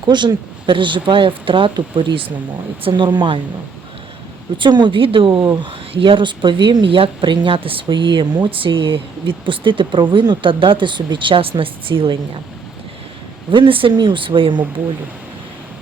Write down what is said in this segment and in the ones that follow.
Кожен переживає втрату по-різному, і це нормально. У цьому відео я розповім, як прийняти свої емоції, відпустити провину та дати собі час на зцілення. Ви не самі у своєму болю.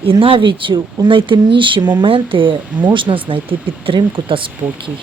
І навіть у найтемніші моменти можна знайти підтримку та спокій.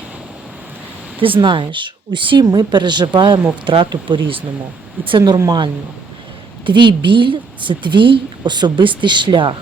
Ти знаєш, усі ми переживаємо втрату по-різному, і це нормально. Твій біль це твій особистий шлях,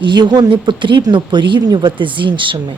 і його не потрібно порівнювати з іншими.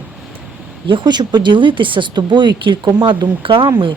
Я хочу поділитися з тобою кількома думками,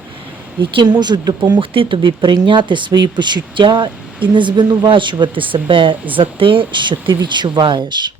які можуть допомогти тобі прийняти свої почуття і не звинувачувати себе за те, що ти відчуваєш.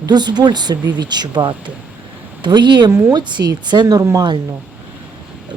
Дозволь собі відчувати. Твої емоції це нормально.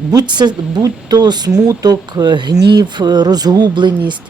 Будь, це, будь то смуток, гнів, розгубленість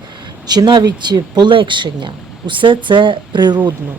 чи навіть полегшення. Усе це природно.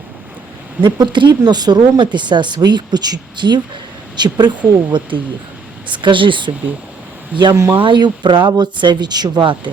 Не потрібно соромитися своїх почуттів чи приховувати їх. Скажи собі, я маю право це відчувати.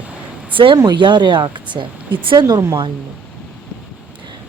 Це моя реакція, і це нормально.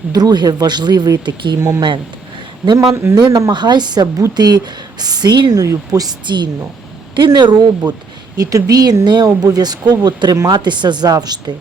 Другий важливий такий момент. Не, намагайся бути сильною постійно. Ти не робот, і тобі не обов'язково триматися завжди.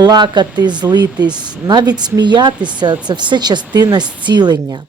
Плакати, злитись, навіть сміятися це все частина зцілення.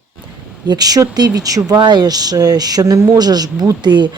Якщо ти відчуваєш, е, що не можеш бути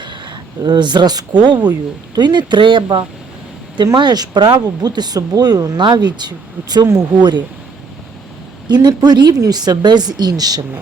е, зразковою, то й не треба. Ти маєш право бути собою навіть у цьому горі. І не порівнюй себе з іншими.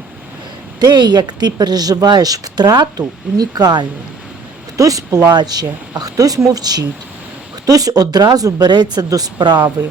Те, як ти переживаєш втрату, унікальне. Хтось плаче, а хтось мовчить, хтось одразу береться до справи,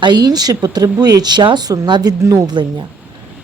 а інший потребує часу на відновлення.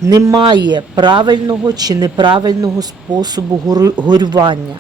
Немає правильного чи неправильного способу горювання.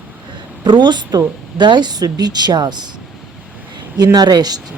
Просто дай собі час. І нарешті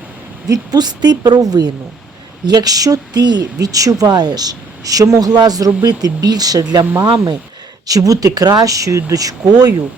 відпусти провину. Якщо ти відчуваєш, що могла зробити більше для мами чи бути кращою дочкою,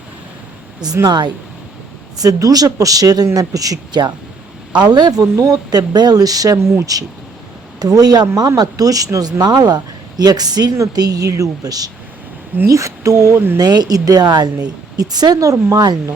знай, це дуже поширене почуття, але воно тебе лише мучить. Твоя мама точно знала, як сильно ти її любиш. Ніхто не ідеальний, і це нормально.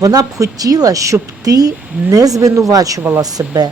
Вона б хотіла, щоб ти не звинувачувала себе,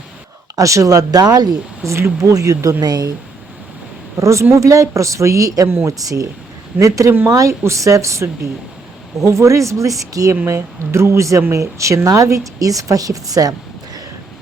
а жила далі з любов'ю до неї. Розмовляй про свої емоції, не тримай усе в собі. Говори з близькими, друзями чи навіть із фахівцем.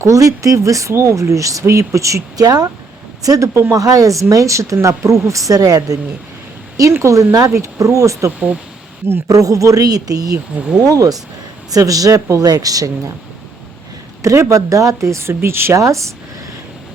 Коли ти висловлюєш свої почуття, це допомагає зменшити напругу всередині. Інколи навіть просто проговорити їх вголос це вже полегшення. Треба дати собі час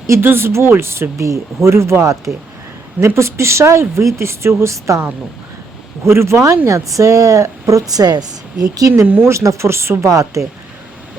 і дозволь собі горювати. Не поспішай вийти з цього стану. Горювання це процес, який не можна форсувати.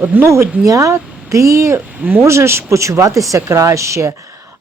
Одного дня ти можеш почуватися краще,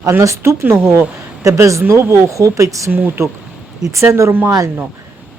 а наступного тебе знову охопить смуток. І це нормально.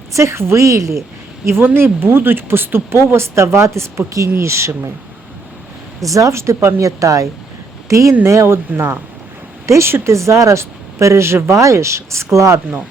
Це хвилі, і вони будуть поступово ставати спокійнішими. Завжди пам'ятай, ти не одна. Те, що ти зараз переживаєш, складно,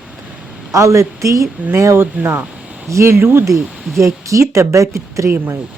але ти не одна. Є люди, які тебе підтримають.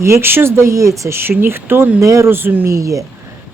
І якщо здається, що ніхто не розуміє,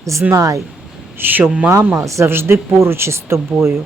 знай, що мама завжди поруч із тобою,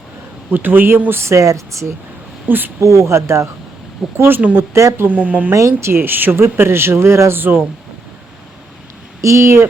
у твоєму серці, у спогадах, у кожному теплому моменті, що ви пережили разом. І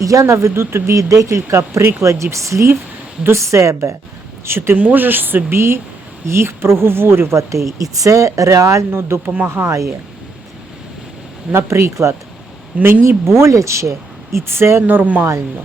я наведу тобі декілька прикладів слів до себе, що ти можеш собі їх проговорювати, і це реально допомагає. Наприклад, мені боляче і це нормально.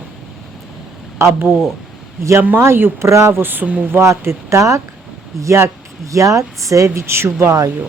Або я маю право сумувати так, як я це відчуваю.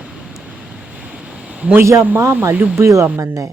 Моя мама любила мене,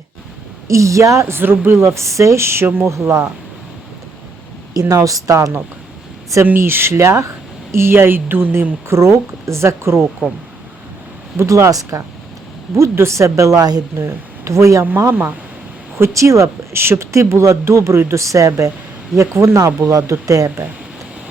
і я зробила все, що могла. І наостанок, це мій шлях, і я йду ним крок за кроком. Будь ласка, будь до себе лагідною. Твоя мама хотіла б, щоб ти була доброю до себе, як вона була до тебе.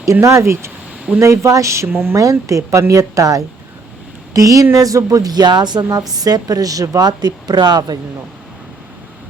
І навіть у найважчі моменти пам'ятай, ти не зобов'язана все переживати правильно.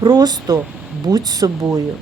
Просто будь собою.